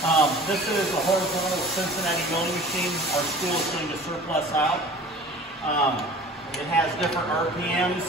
Um, this is a horizontal Cincinnati milling machine. Our school is doing to surplus out. Um, it has different RPMs.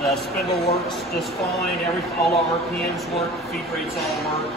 The spindle works just fine. Every all our RPMs work. The feed rates all work.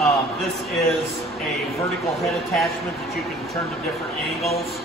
Um, this is a vertical head attachment that you can turn to different angles,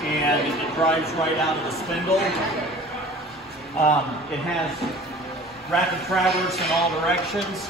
and it drives right out of the spindle. Um, it has rapid traverse in all directions,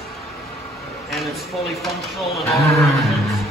fully functional in all directions.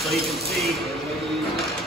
So you can see,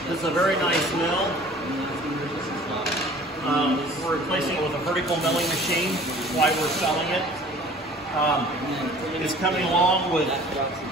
this is a very nice mill. Um, we're replacing it with a vertical milling machine. Why we're selling it. Um, it's coming along with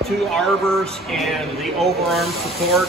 two arbors and the overarm support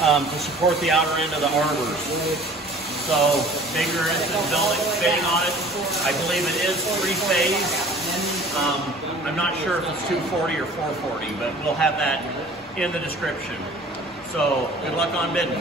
um, to support the outer end of the arbors. So bigger you're interested building, bidding on it. I believe it is three-phase. Um, I'm not sure if it's 240 or 440, but we'll have that in the description. So good luck on bidding.